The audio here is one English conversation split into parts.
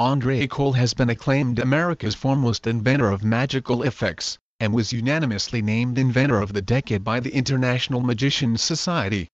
Andre Kole has been acclaimed America's foremost inventor of magical effects, and was unanimously named Inventor of the Decade by the International Magicians Society.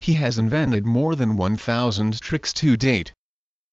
He has invented more than 1,000 tricks to date.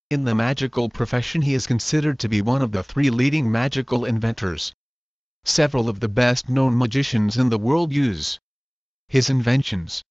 In the magical profession he is considered to be one of the three leading magical inventors. Several of the best-known magicians in the world use his inventions.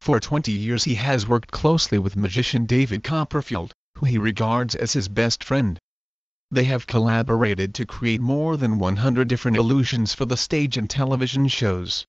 For 20 years he has worked closely with magician David Copperfield, who he regards as his best friend. They have collaborated to create more than 100 different illusions for the stage and television shows.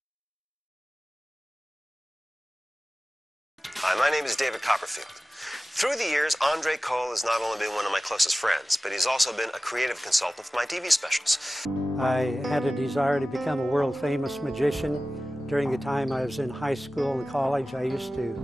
Hi, my name is David Copperfield. Through the years, Andre Kole has not only been one of my closest friends, but he's also been a creative consultant for my TV specials. I had a desire to become a world famous magician. During the time I was in high school and college, I used to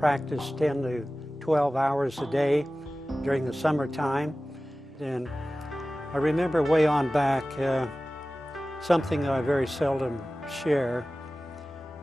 practice 10 to 12 hours a day during the summertime. And I remember way on back uh, something that I very seldom share.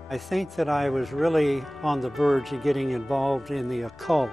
I think that I was really on the verge of getting involved in the occult.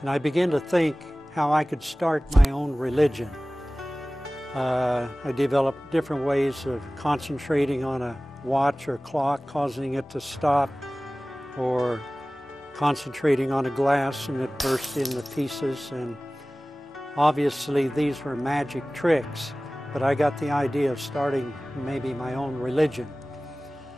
And I began to think how I could start my own religion. Uh, I developed different ways of concentrating on a watch or clock, causing it to stop, or concentrating on a glass and it burst into pieces. And obviously, these were magic tricks, but I got the idea of starting maybe my own religion.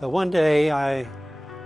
But one day, I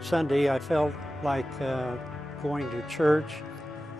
Sunday, I felt like uh, going to church,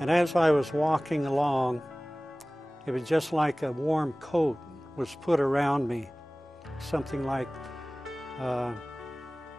and as I was walking along, it was just like a warm coat was put around me, something like uh,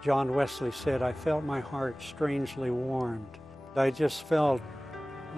John Wesley said, I felt my heart strangely warmed. I just felt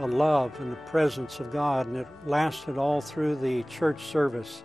a love and the presence of God, and it lasted all through the church service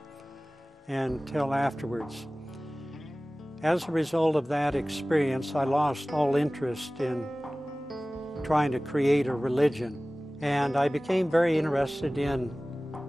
until afterwards. As a result of that experience, I lost all interest in trying to create a religion, and I became very interested in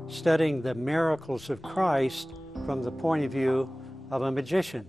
studying the miracles of Christ from the point of view of a magician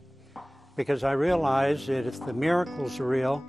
because I realized that if the miracles are real,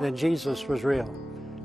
then Jesus was real.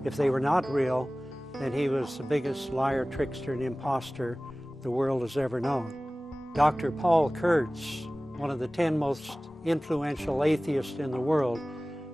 If they were not real, then he was the biggest liar, trickster, and impostor the world has ever known. Dr. Paul Kurtz, one of the 10 most influential atheists in the world,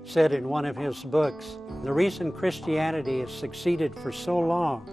said in one of his books, the reason Christianity has succeeded for so long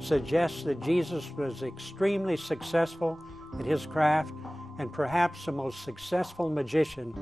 suggests that Jesus was extremely successful at his craft and perhaps the most successful magician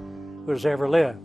who has ever lived.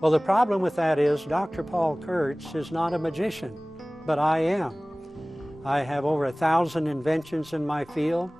Well, the problem with that is Dr. Paul Kurtz is not a magician, but I am. I have over a thousand inventions in my field.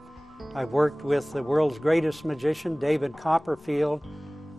I've worked with the world's greatest magician, David Copperfield,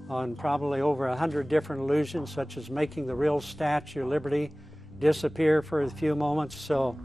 on probably over a hundred different illusions, such as making the real Statue of Liberty disappear for a few moments. So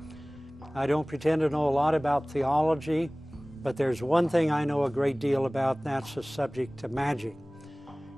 I don't pretend to know a lot about theology. But there's one thing I know a great deal about, and that's the subject to magic.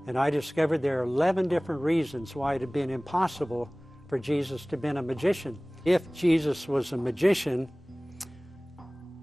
And I discovered there are 11 different reasons why it had been impossible for Jesus to have been a magician. If Jesus was a magician,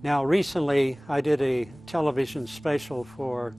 now recently I did a television special for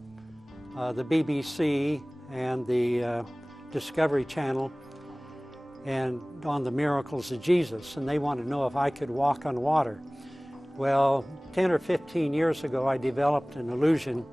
uh, the BBC and the uh, Discovery Channel and on the miracles of Jesus, and they wanted to know if I could walk on water. Well, 10 or 15 years ago, I developed an illusion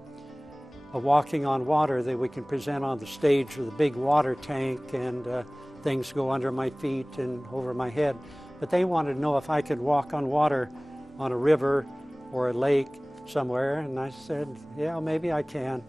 of walking on water that we can present on the stage with a big water tank and uh, things go under my feet and over my head. But they wanted to know if I could walk on water on a river or a lake somewhere, and I said, yeah, maybe I can.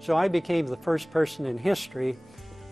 So I became the first person in history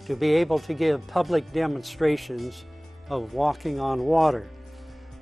to be able to give public demonstrations of walking on water.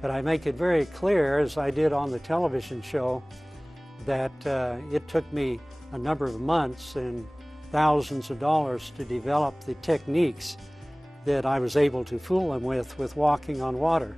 But I make it very clear, as I did on the television show, that uh, it took me a number of months and thousands of dollars to develop the techniques that I was able to fool them with, with walking on water.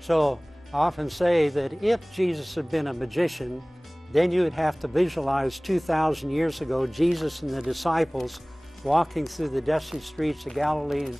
So I often say that if Jesus had been a magician, then you would have to visualize 2,000 years ago Jesus and the disciples walking through the dusty streets of Galilee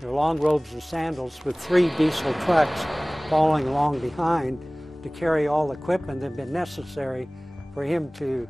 their long robes and sandals with three diesel trucks following along behind to carry all the equipment that had been necessary for him to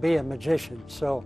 be a magician. So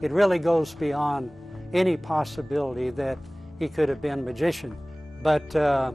it really goes beyond any possibility that he could have been a magician. But uh,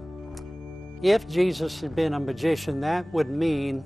if Jesus had been a magician, that would mean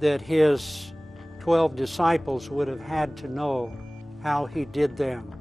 that his 12 disciples would have had to know how he did them.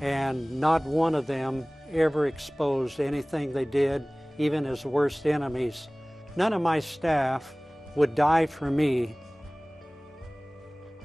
And not one of them ever exposed anything they did, even as worst enemies. None of my staff would die for me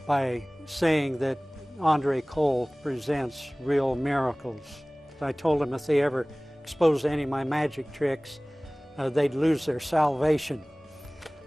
by saying that Andre Kole presents real miracles. I told them if they ever exposed any of my magic tricks, uh, they'd lose their salvation.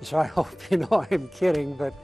So I hope you know I'm kidding, but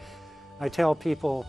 I tell people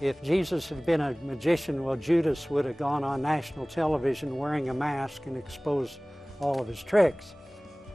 if Jesus had been a magician, well, Judas would have gone on national television wearing a mask and exposed all of his tricks.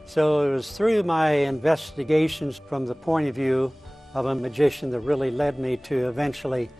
So it was through my investigations from the point of view of a magician that really led me to eventually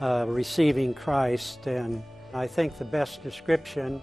uh, receiving Christ. And I think the best description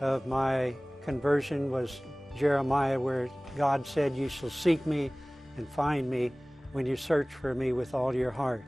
of my conversion was Jeremiah, where God said, You shall seek me and find me when you search for me with all your heart.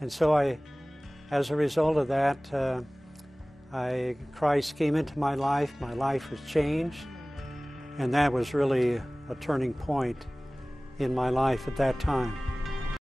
And so I, as a result of that, uh, I, Christ came into my life, my life was changed, and that was really a turning point in my life at that time.